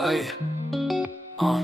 Ay. Ah.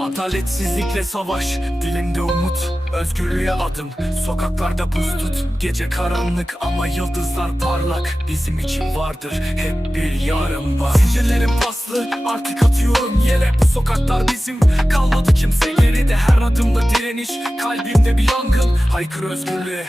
Adaletsizlikle savaş, dilinde umut Özgürlüğe adım, sokaklarda buz tut Gece karanlık ama yıldızlar parlak. Bizim için vardır hep bir yarın var. Zincirlerim paslı, artık atıyorum yere. Bu sokaklar bizim, kalmadı kimse geride Her adımda direniş, kalbimde bir yangın. Haykır özgürlüğe,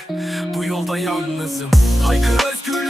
bu yolda yalnızım. Haykır özgürlüğe,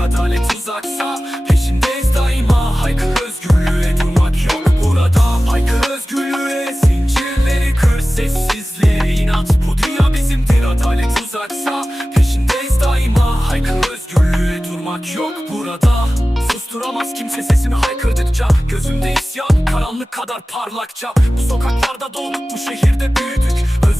Adalet uzaksa, peşindeyiz daima. Haykır özgürlüğe, durmak yok burada. Haykır özgürlüğe, zincirleri kır Sessizliğe inat, bu dünya bizimdir Adalet uzaksa, peşindeyiz daima. Haykır özgürlüğe, durmak yok burada. Susturamaz kimse sesini haykırdıkça. Gözümde isyan, karanlık kadar parlakça. Bu sokaklarda doğduk, bu şehirde büyüdük. Yolda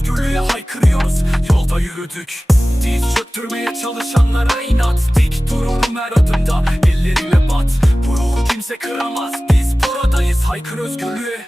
yürüdük. Diz çöktürmeye çalışanlara inat. Dik dururum her adımda, elleriyle bat. Bu ruhu kimse kıramaz, biz buradayız. Haykır özgürlüğe,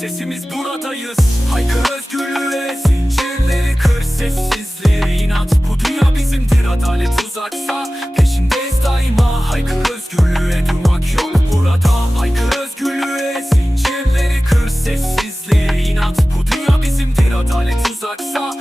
sesimiz buradayız. Haykır özgürlüğe, zincirleri kır. Sessizliğe inat, bu dünya bizimdir. Adalet uzaksa, peşindeyiz daima. Haykır özgürlüğe, durmak yok burada. Haykır özgürlüğe, zincirleri kır. Sessizliğe inat, bu dünya bizimdir. Adalet uzaksa,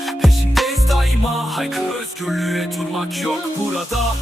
Haykır özgürlüğe, durmak yok burada